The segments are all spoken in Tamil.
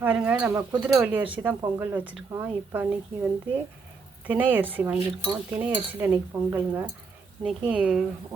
பாருங்கள் நம்ம குதிரைவள்ளி அரிசி தான் பொங்கல் வச்சுருக்கோம். இப்போ அன்றைக்கி வந்து திணை அரிசி வாங்கியிருக்கோம். திணை அரிசியில் இன்றைக்கி பொங்கலுங்க. இன்றைக்கி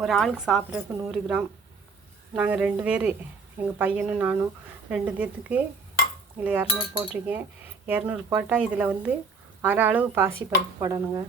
ஒரு ஆளுக்கு சாப்பிட்றதுக்கு நூறு கிராம். நாங்கள் ரெண்டு பேர் எங்கள் பையனும் நானும் ரெண்டு பேர்த்துக்கு இதில் இரநூறு போட்டிருக்கேன். இரநூறு போட்டால் இதில் வந்து அரை அளவு பாசி பருப்பு போடணுங்க.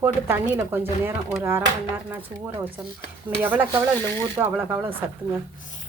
போட்டு தண்ணியில் கொஞ்சம் நேரம் ஒரு அரை மணி நேரம்னாச்சும் ஊற வச்சிடணும். நம்ம எவ்வளோக்கு எவ்வளோ இதில் ஊறுதோ அவ்வளோக்கு அவ்வளோ சத்துங்க.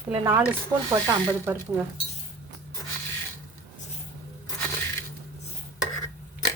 இதில் நாலு ஸ்பூன் போட்டால் ஐம்பது பருப்புங்க.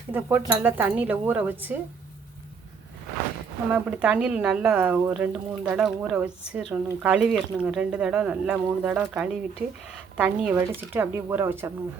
இதை போட்டு நல்லா தண்ணியில் ஊற வச்சு நம்ம இப்படி தண்ணியில் நல்லா ஒரு ரெண்டு மூணு தடவை ஊற வச்சிடணும் கழுவிடணுங்க. ரெண்டு தடவை நல்லா மூணு தடவை கழுவிட்டு தண்ணியை வடிச்சிட்டு அப்படியே ஊற வச்சிடணுங்க.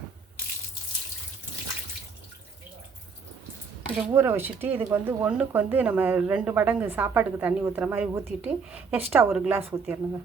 இதை ஊற வச்சுட்டு இதுக்கு வந்து ஒன்றுக்கு வந்து நம்ம ரெண்டு மடங்கு சாப்பாட்டுக்கு தண்ணி ஊற்றுற மாதிரி ஊற்றிட்டு எக்ஸ்ட்ரா ஒரு கிளாஸ் ஊற்றிடணுங்க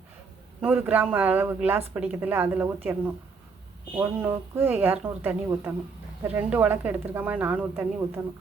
நூறு கிராம் அளவு கிளாஸ் பிடிக்கிறதுல அதில் ஊற்றிடணும் ஒன்றுக்கு இரநூறு தண்ணி ஊற்றணும் இப்போ ரெண்டு உலக்கு எடுத்துருக்காமா நானூறு தண்ணி ஊற்றணும்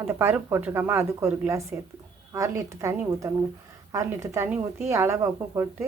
அந்த பருப்பு போட்டிருக்காமா அதுக்கு ஒரு கிளாஸ் சேர்த்து. அரை லிட்டர் தண்ணி ஊற்றணுங்க அரை லிட்டர் தண்ணி ஊற்றி அளவாக உப்பு போட்டு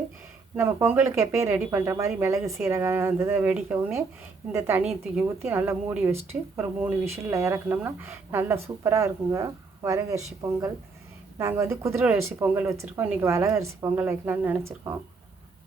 நம்ம பொங்கலுக்கு எப்பயும் ரெடி பண்ணுற மாதிரி மிளகு சீரகம் அந்த இதை வெடிக்கவுமே இந்த தண்ணியை தூக்கி ஊற்றி நல்லா மூடி வச்சுட்டு ஒரு மூணு விசிலில் இறக்குனோம்னா நல்லா சூப்பராக இருக்குங்க. வரகரிசி பொங்கல். நாங்கள் வந்து குதிரை அரிசி பொங்கல் வச்சுருக்கோம். இன்றைக்கி வரகரிசி பொங்கல் வைக்கலான்னு நினச்சிருக்கோம்.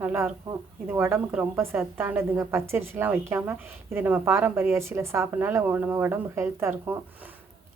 நல்லாயிருக்கும். இது உடம்புக்கு ரொம்ப சத்தானதுங்க. பச்சரிசிலாம் வைக்காமல் இது நம்ம பாரம்பரிய அரிசியில் சாப்பிட்றனால நம்ம உடம்பு ஹெல்த்தாக இருக்கும்.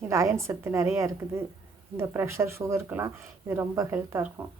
இது அயன் சத்து நிறையா இருக்குது. இந்த ப்ரெஷர் சுகருக்கெல்லாம் இது ரொம்ப ஹெல்த்தாக இருக்கும்.